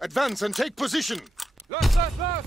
Advance and take position. Los, los, los!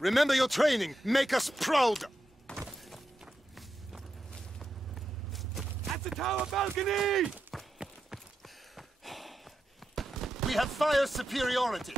Remember your training. Make us proud. At the tower balcony! We have fire superiority.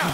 Der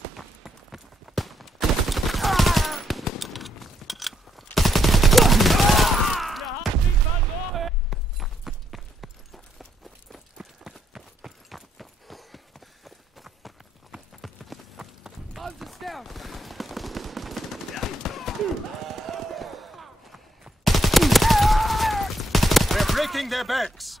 breaking their backs.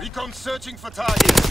Recon searching for targets.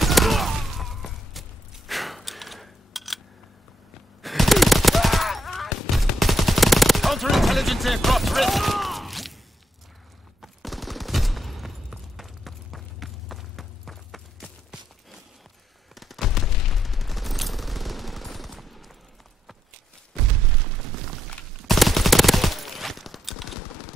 Counterintelligence aircraft ready.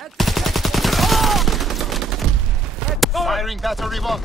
At the checkpoint! Firing battery one.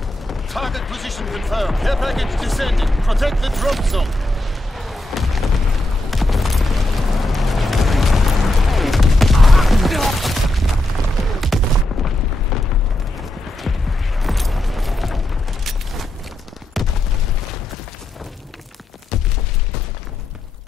Target position confirmed. Care package descending. Protect the drop zone.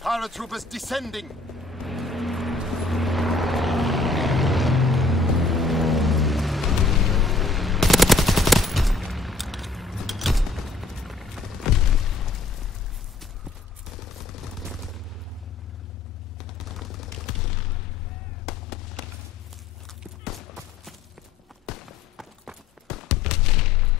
Paratroopers descending.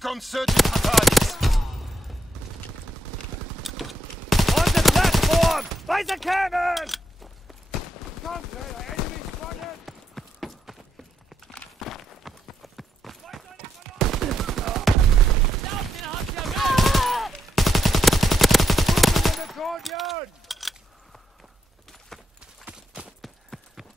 Recon searching. On the platform! By the cannon! Korbträger, enemy spotted! Weiter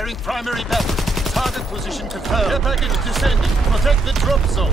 Firing primary battery. Target position confirmed. Care package descending. Protect the drop zone.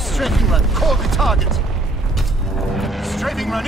Strafing run. Call the target. Strafing run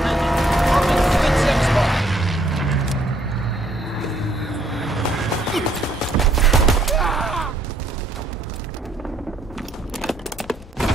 ready. Orbit Fritz X bomb.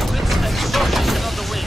Fritz X short mission on the way.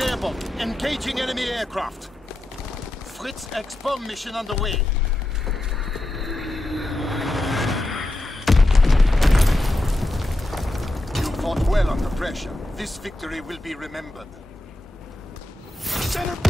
Example, engaging enemy aircraft. Fritz X bomb mission underway. You fought well under pressure. This victory will be remembered. Center bridge!